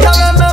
Come on, baby.